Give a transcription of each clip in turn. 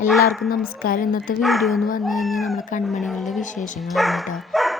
എല്ലാവർക്കും നമസ്കാരം. ഇന്നത്തെ വീഡിയോ എന്ന് പറഞ്ഞു കഴിഞ്ഞാൽ നമ്മുടെ കൺമണികളുടെ വിശേഷങ്ങളാണ് കേട്ടോ.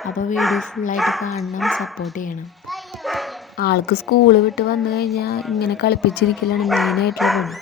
അപ്പോൾ വീഡിയോ ഫുള്ളായിട്ട് കാണണം സപ്പോർട്ട് ചെയ്യണം. ആൾക്ക് സ്കൂൾ വിട്ട് വന്നു കഴിഞ്ഞാൽ ഇങ്ങനെ കളിപ്പിച്ചിരിക്കലാണ് മെയിനായിട്ടുള്ള പണി.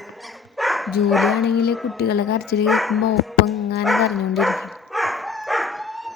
ജൂലി ആണെങ്കിൽ കുട്ടികളെ കരച്ചിൽ കേൾക്കുമ്പോൾ ഒപ്പം ഇങ്ങനെ കരഞ്ഞുകൊണ്ടിരിക്കും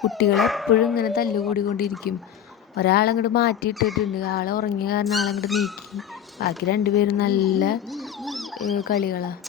കുട്ടികളെപ്പോഴും ഇങ്ങനെ തല്ലുകൂടിക്കൊണ്ടിരിക്കും. ഒരാളങ്ങോട്ട് മാറ്റിയിട്ടിട്ടുണ്ട്. ആളെ ഉറങ്ങിയ കാരണം ആളങ്ങോട്ട് നീക്കി. ബാക്കി രണ്ടുപേരും നല്ല കളികളാണ്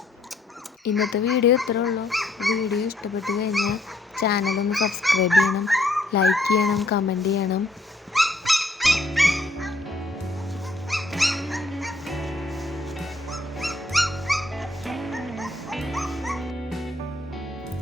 ഇന്നത്തെ വീഡിയോ ഇത്രേ ഉള്ളൂ. വീഡിയോ ഇഷ്ടപ്പെട്ട് കഴിഞ്ഞാൽ ചാനലൊന്ന് സബ്സ്ക്രൈബ് ചെയ്യണം ലൈക്ക് ചെയ്യണം കമന്റ് ചെയ്യണം.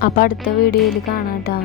അപ്പം അടുത്ത വീഡിയോയിൽ കാണാം കേട്ടോ